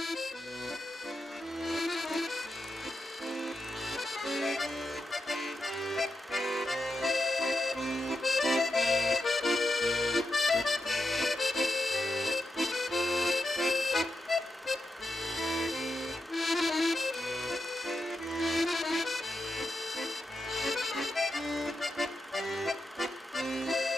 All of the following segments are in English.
えっ?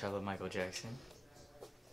Much I love Michael Jackson.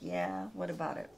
Yeah, what about it?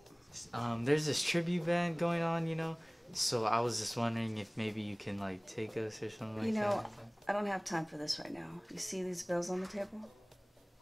Um, there's this tribute band going on, you know. So I was just wondering if maybe you can like take us or something like that. You know, that. I don't have time for this right now. You see these bills on the table?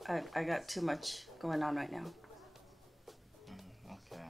I, I got too much going on right now. Okay.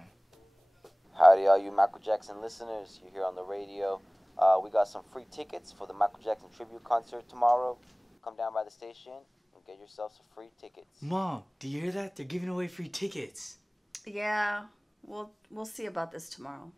Howdy, all you Michael Jackson listeners. You're here on the radio. Uh, we got some free tickets for the Michael Jackson tribute concert tomorrow. Come down by the station and get yourself some free tickets. Mom, do you hear that? They're giving away free tickets. Yeah, we'll we'll see about this tomorrow.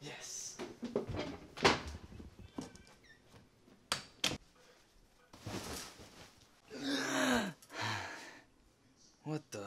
Yes. what the?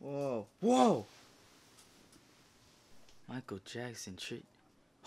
Whoa. Whoa! Michael Jackson treat.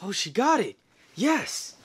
Oh, she got it! Yes!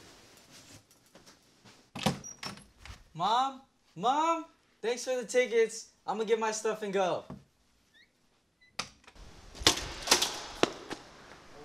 Mom? Mom? Thanks for the tickets. I'm gonna get my stuff and go.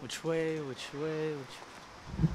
Which way? Which way? Which way?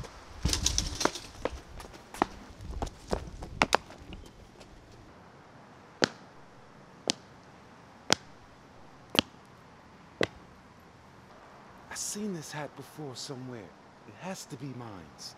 I've seen this hat before somewhere. It has to be mine's.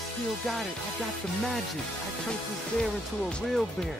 Still got it. I got the magic. I turned this bear into a real bear.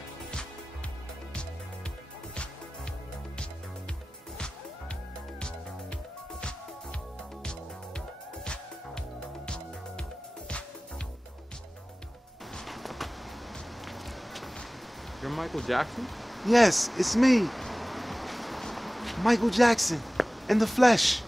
You're Michael Jackson? Yes, it's me. Michael Jackson in the flesh.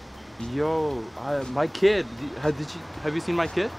Yo, I, my kid. Did you, have you seen my kid?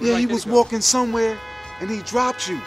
Yeah, he was walking somewhere and he dropped you.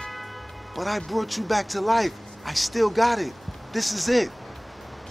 But I brought you back to life. I still got it. This is it.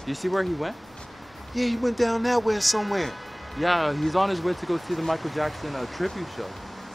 You see where he went? Yeah, he went down that way somewhere. Yeah, he's on his way to go see the Michael Jackson uh, tribute show.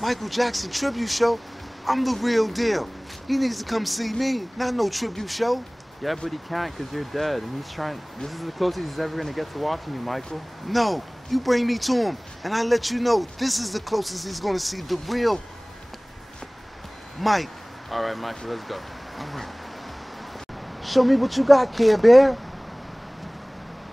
Michael Jackson tribute show. I'm the real deal. He needs to come see me, not no tribute show. Yeah, but he can't because you're dead, and he's trying. This is the closest he's ever gonna get to watching you, Michael. No, you bring me to him, and I let you know this is the closest he's gonna see the real Mike. All right, Michael, let's go. All right. Show me what you got, Care Bear.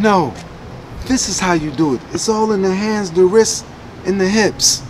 No, this is how you do it. It's all in the hands, the wrists, and the hips.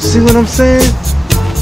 See what I'm saying?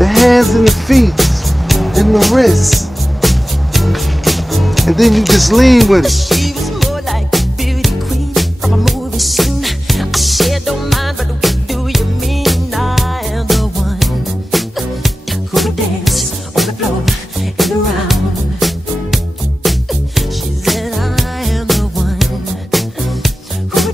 The hands and the feet and the wrists. And then you just lean with it.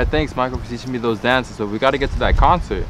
She was Alright, thanks, Michael, for teaching me those dances, but we gotta get to that concert.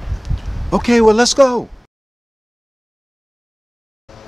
Okay, well, let's go.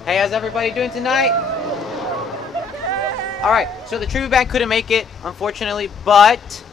Hey, how's everybody doing tonight? Alright, so the tribute band couldn't make it, unfortunately, but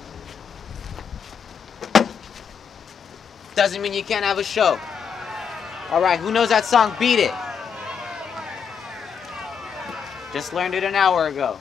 doesn't mean you can't have a show. Alright, who knows that song? Beat It. Just learned it an hour ago.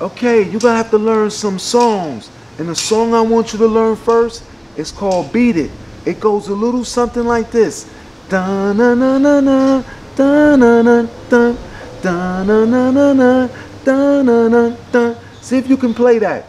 Okay, you're gonna have to learn some songs. And the song I want you to learn first is called Beat It. It goes a little something like this. Da na na na na da na na da da na na na na da na na da. See if you can play that.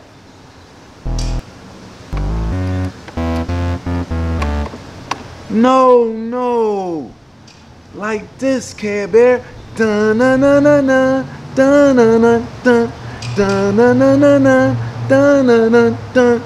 No, no. Like this, Care Bear. Da na na na na da na na da da na na na na da na na da.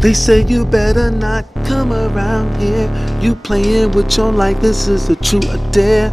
They say you better not come around here. You playing with your life, this is a true or dare.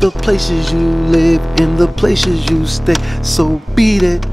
The places you live and the places you stay, so beat it.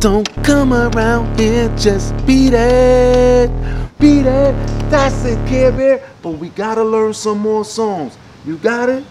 Don't come around here, just beat it. Beat it. That's it, Care Bear. But we gotta learn some more songs. You got it?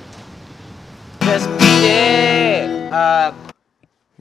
Just beat it. Uh,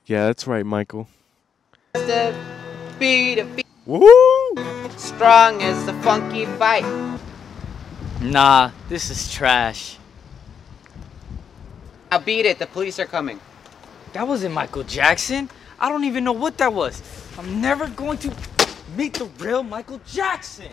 Yeah, that's right, Michael. just a beat it. Woo! strong as the funky fight. Nah, this is trash. Now beat it. The police are coming. That wasn't Michael Jackson. I don't even know what that was. I'm never going to meet the real Michael Jackson.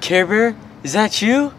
Care Bear, is that you?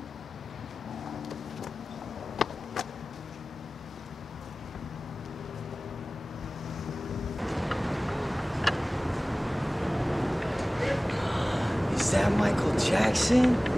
Is that Michael Jackson?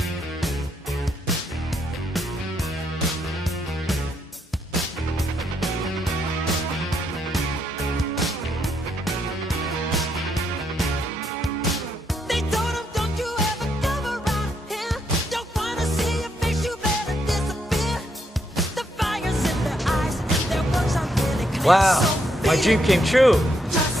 But my dream came true. just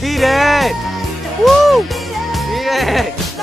Beat it! Woo! beat it. Beat it!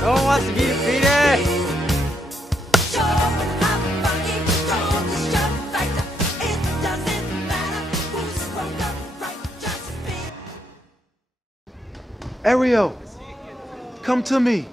No one wants to be defeated! Ariel, come to me.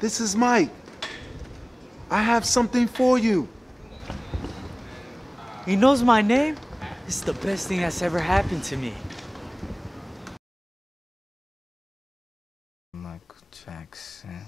This is Mike. I have something for you. He knows my name? It's the best thing that's ever happened to me. Michael Jackson.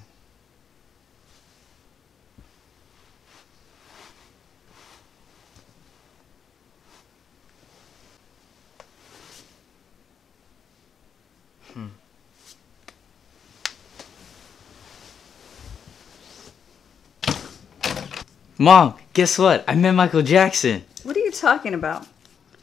Mom, guess what? I met Michael Jackson. What are you talking about?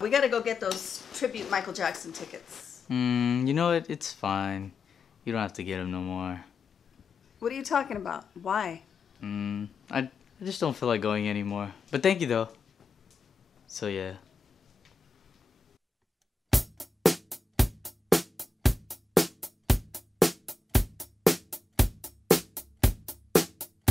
We gotta go get those tribute Michael Jackson tickets. Hmm, you know what? It's fine. You don't have to get them no more. What are you talking about? Why? Hmm, I, I just don't feel like going anymore. But thank you though. So yeah.